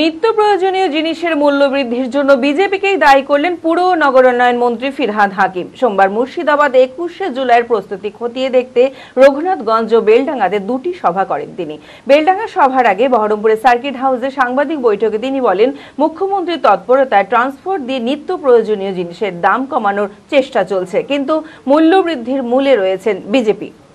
নিত্য প্রয়োজনীয় জিনিসের মূল্য বৃদ্ধির জন্য বিজেপিকেই দায়ী করলেন পুর ও নগরোন্নয়ন মন্ত্রী ফিরহাদ হাকিম। সোমবার মুর্শিদাবাদ একুশে জুলাইয়ের প্রস্তুতি খতিয়ে দেখতে রঘুনাথগঞ্জ ও বেলডাঙ্গাতে দুটি সভা করেন তিনি। বেলডাঙ্গা সভার আগে বহরমপুরের সার্কিট হাউসে সাংবাদিক বৈঠকে তিনি বলেন, মুখ্যমন্ত্রীর তৎপরতায় ট্রান্সপোর্ট দিয়ে নিত্য প্রয়োজনীয় জিনিসের দাম কমানোর চেষ্টা চলছে, কিন্তু মূল্য বৃদ্ধির মূলে রয়েছেন বিজেপি।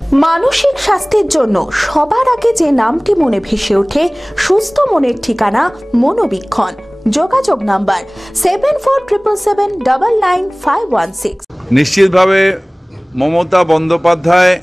মানসিক স্বাস্থ্যের জন্য সবার আগে যে নামটি মনে ভেসে ওঠে, সুস্থ মনের ঠিকানা মনোবীক্ষণ। যোগাযোগ number seven four triple seven double nine five one six নিশ্চিতভাবে মমতা বন্দ্যোপাধ্যায়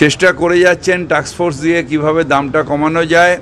চেষ্টা করে যাচ্ছেন টাস্কফোর্স দিয়ে কীভাবে দামটা কমানো যায়।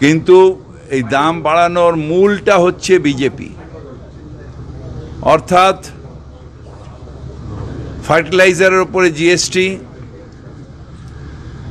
কিন্তু এই দাম বাড়ানোর মূলটা হচ্ছে বিজেপি। অর্থাৎ ফার্টিলাইজারের উপরে জিএসটি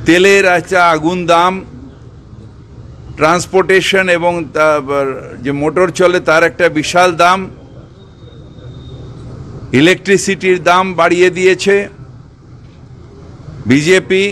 তেলের একটা আগুন দাম, ট্রান্সপোর্টেশন এবং যে মোটর চলে তার একটা বিশাল দাম, ইলেকট্রিসিটির দাম বাড়িয়ে দিয়েছে, বিজেপি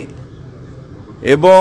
এবং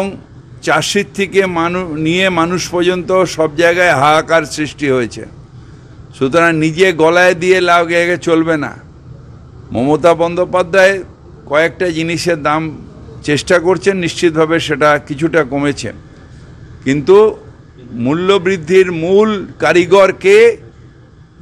চাষির থেকে মানুষ নিয়ে মানুষ পর্যন্ত সব জায়গায় হাহাকার সৃষ্টি হয়েছে। সুতরাং নিজে গলায় দিয়ে লাভ চলবে না। মমতা বন্দ্যোপাধ্যায় কয়েকটা জিনিসের দাম চেষ্টা করছেন, নিশ্চিতভাবে সেটা কিছুটা কমেছে। কিন্তু মূল্যবৃদ্ধির মূল কারিগরকে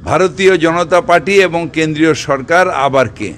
ভারতীয় জনতা পার্টি এবং কেন্দ্রীয় সরকার আবার কে?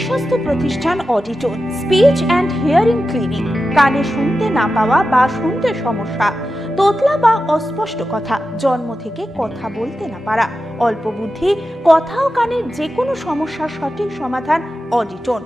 বিশ্বস্ত প্রতিষ্ঠান Auditone speech and hearing clinic কানে শুনতে না পাওয়া বা শুনতে সমস্যা। তোতলা বা অস্পষ্ট কথা, জন্ম থেকে কথা বলতে না পারা। অল্প বুদ্ধি, কথা ও কানের যে কোনো সমস্যার সঠিক সমাধান অডিটোন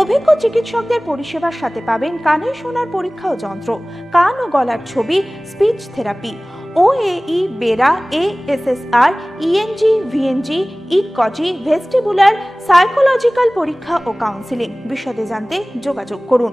অভিজ্ঞ চিকিৎসকদের পরিষেবার সাথে পাবেন কানে শোনার পরীক্ষা ও যন্ত্র। কান ও গলার ছবি speech therapy OAE BERA ASSR ENG VNG ইকজি ভেস্টিবুলার সাইকোলজিক্যাল পরীক্ষা ও কাউন্সিলিং বিশদে জানতে যোগাযোগ করুন।